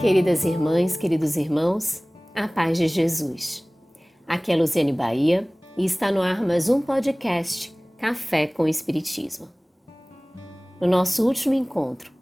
Queridas irmãs, queridos irmãos, a paz de Jesus. Aqui é Luciane Bahia e está no ar mais um podcast Café com Espiritismo. No nosso último encontro,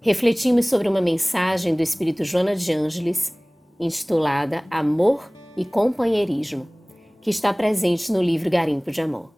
refletimos sobre uma mensagem do Espírito Joana de Ângeles intitulada Amor e Companheirismo, que está presente no livro Garimpo de Amor.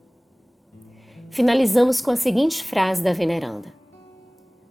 Finalizamos com a seguinte frase da veneranda: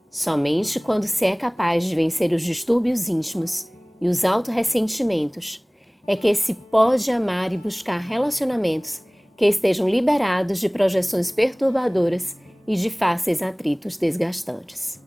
Somente quando se é capaz de vencer os distúrbios íntimos e os autorressentimentos é que se pode amar e buscar relacionamentos que estejam liberados de projeções perturbadoras e de fáceis atritos desgastantes.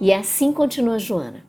E assim continua Joana.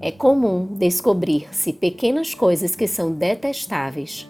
É comum descobrir-se pequenas coisas que são detestáveis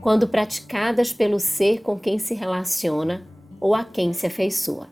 quando praticadas pelo ser com quem se relaciona ou a quem se afeiçoa.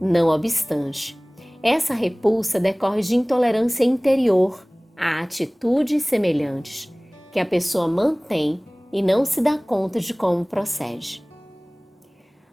Não obstante, essa repulsa decorre de intolerância interior a atitudes semelhantes que a pessoa mantém e não se dá conta de como procede.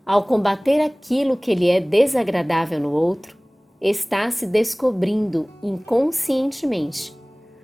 Ao combater aquilo que lhe é desagradável no outro, está se descobrindo inconscientemente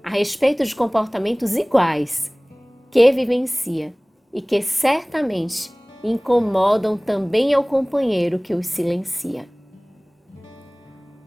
a respeito de comportamentos iguais que vivencia e que certamente incomodam também ao companheiro que os silencia.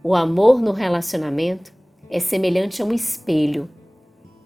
O amor no relacionamento é semelhante a um espelho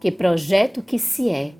que projeta o que se é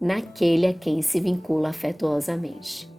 naquele a quem se vincula afetuosamente.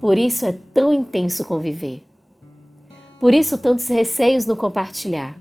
Por isso é tão intenso conviver. Por isso tantos receios no compartilhar,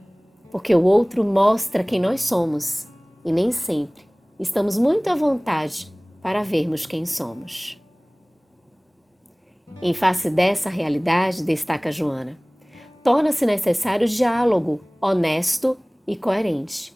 porque o outro mostra quem nós somos e nem sempre estamos muito à vontade para vermos quem somos. Em face dessa realidade, destaca Joana, torna-se necessário diálogo honesto e coerente,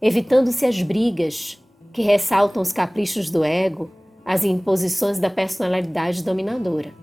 evitando-se as brigas que ressaltam os caprichos do ego, as imposições da personalidade dominadora.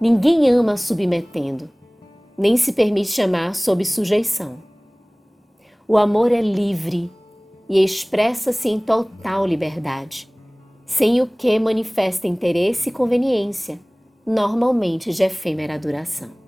Ninguém ama submetendo, nem se permite amar sob sujeição. O amor é livre e expressa-se em total liberdade, sem o que manifesta interesse e conveniência, normalmente de efêmera duração.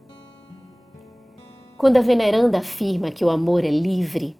Quando a veneranda afirma que o amor é livre,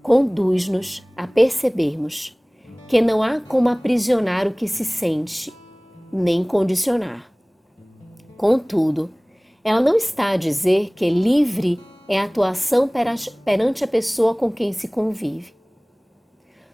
conduz-nos a percebermos que não há como aprisionar o que se sente, nem condicionar. Contudo, ela não está a dizer que livre é a atuação perante a pessoa com quem se convive.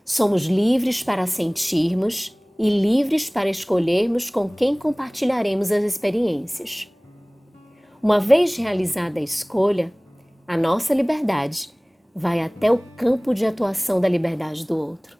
Somos livres para sentirmos e livres para escolhermos com quem compartilharemos as experiências. Uma vez realizada a escolha, a nossa liberdade vai até o campo de atuação da liberdade do outro,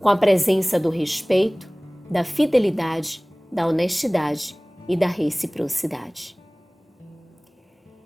com a presença do respeito, da fidelidade, da honestidade e da reciprocidade.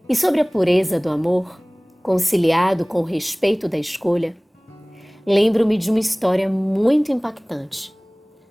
E sobre a pureza do amor, conciliado com o respeito da escolha, lembro-me de uma história muito impactante,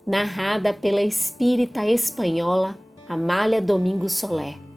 narrada pela espírita espanhola Amália Domingos Soler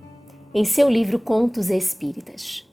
em seu livro Contos Espíritas.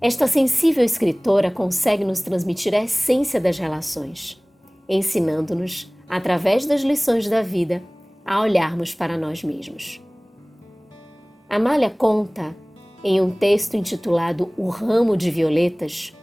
Esta sensível escritora consegue nos transmitir a essência das relações, ensinando-nos, através das lições da vida, a olharmos para nós mesmos. Amália conta, em um texto intitulado O Ramo de Violetas,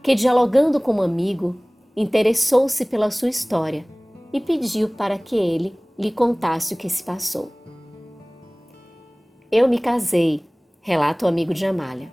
que, dialogando com um amigo, interessou-se pela sua história e pediu para que ele lhe contasse o que se passou. Eu me casei, relata o amigo de Amália,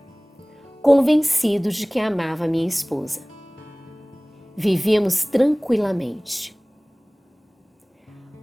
convencido de que amava minha esposa. Vivíamos tranquilamente.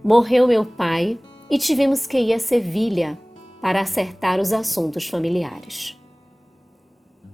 Morreu meu pai e tivemos que ir a Sevilha para acertar os assuntos familiares.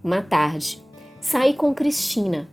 Uma tarde, saí com Cristina,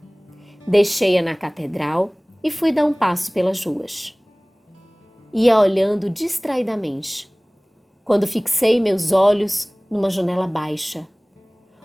deixei-a na catedral e fui dar um passo pelas ruas. Ia olhando distraidamente quando fixei meus olhos numa janela baixa,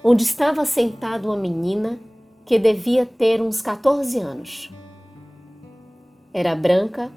onde estava sentada uma menina que devia ter uns 14 anos. Era branca,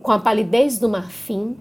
com a palidez do marfim,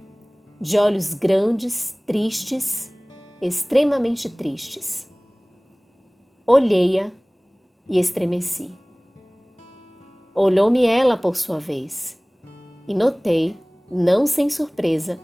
de olhos grandes, tristes, extremamente tristes. Olhei-a e estremeci. Olhou-me ela por sua vez, e notei, não sem surpresa,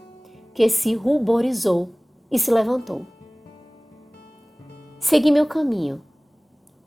que se ruborizou e se levantou. Segui meu caminho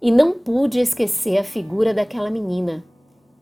e não pude esquecer a figura daquela menina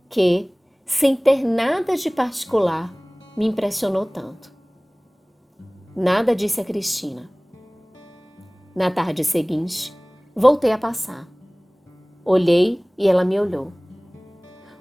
que, sem ter nada de particular, me impressionou tanto. Nada disse a Cristina. Na tarde seguinte, voltei a passar. Olhei e ela me olhou.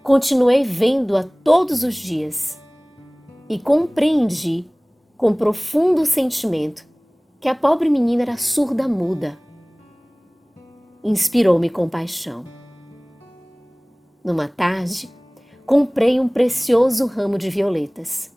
Continuei vendo-a todos os dias e compreendi com profundo sentimento que a pobre menina era surda muda. Inspirou-me compaixão. Numa tarde, comprei um precioso ramo de violetas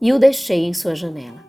e o deixei em sua janela.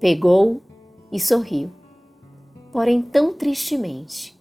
Pegou e sorriu, porém tão tristemente.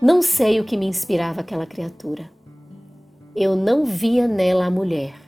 Não sei o que me inspirava aquela criatura. Eu não via nela a mulher.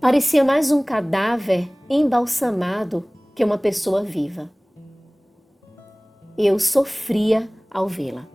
Parecia mais um cadáver embalsamado que uma pessoa viva. Eu sofria ao vê-la.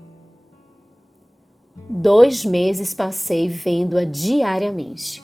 Dois meses passei vendo-a diariamente.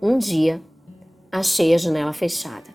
Um dia, achei a janela fechada.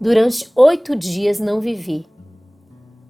Durante oito dias não vivi.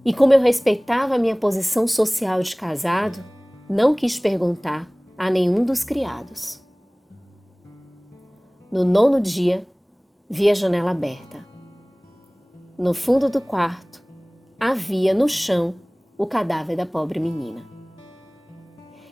E como eu respeitava a minha posição social de casado, não quis perguntar a nenhum dos criados. No nono dia, vi a janela aberta. No fundo do quarto, havia no chão o cadáver da pobre menina.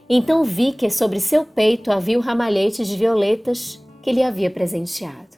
Então vi que sobre seu peito havia o ramalhete de violetas que lhe havia presenteado.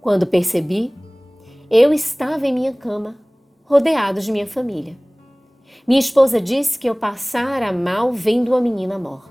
Quando percebi, eu estava em minha cama, rodeado de minha família. Minha esposa disse que eu passara mal vendo uma menina morta.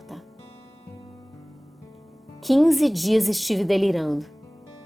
Quinze dias estive delirando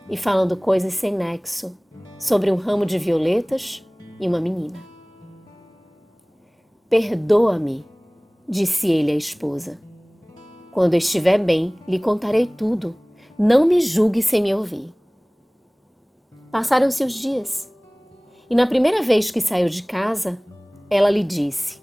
e falando coisas sem nexo sobre um ramo de violetas e uma menina. Perdoa-me, disse ele à esposa. Quando estiver bem, lhe contarei tudo. Não me julgue sem me ouvir. Passaram-se os dias. E na primeira vez que saiu de casa, ela lhe disse: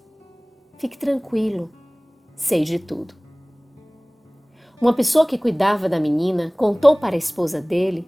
Fique tranquilo, sei de tudo. Uma pessoa que cuidava da menina contou para a esposa dele,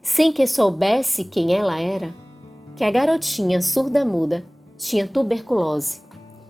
sem que soubesse quem ela era, que a garotinha surda-muda tinha tuberculose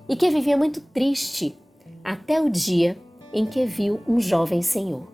e que vivia muito triste até o dia em que viu um jovem senhor.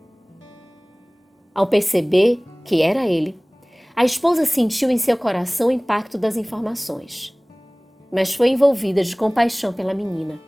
Ao perceber que era ele, a esposa sentiu em seu coração o impacto das informações, mas foi envolvida de compaixão pela menina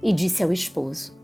e disse ao esposo: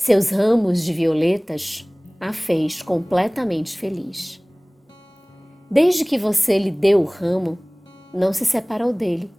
Seus ramos de violetas a fez completamente feliz. Desde que você lhe deu o ramo, não se separou dele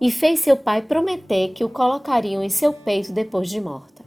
e fez seu pai prometer que o colocariam em seu peito depois de morta.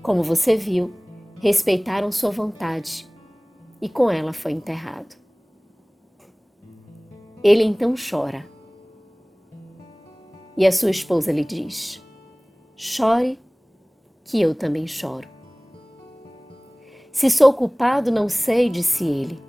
Como você viu, respeitaram sua vontade e com ela foi enterrado. Ele então chora. E a sua esposa lhe diz: Chore, que eu também choro. Se sou culpado, não sei, disse ele.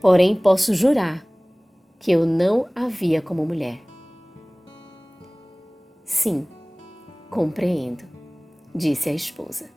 Porém, posso jurar que eu não a via como mulher. Sim, compreendo disse a esposa.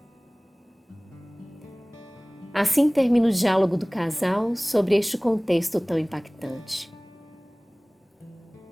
Assim termina o diálogo do casal sobre este contexto tão impactante.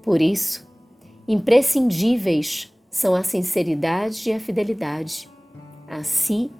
Por isso, imprescindíveis são a sinceridade e a fidelidade a si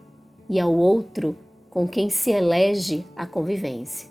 e ao outro com quem se elege a convivência.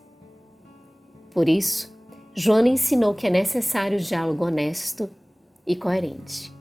Por isso, Joana ensinou que é necessário o diálogo honesto e coerente.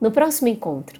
No próximo encontro,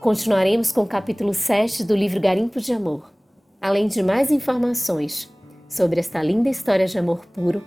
continuaremos com o capítulo 7 do livro Garimpo de Amor, além de mais informações sobre esta linda história de amor puro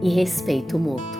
e respeito mútuo.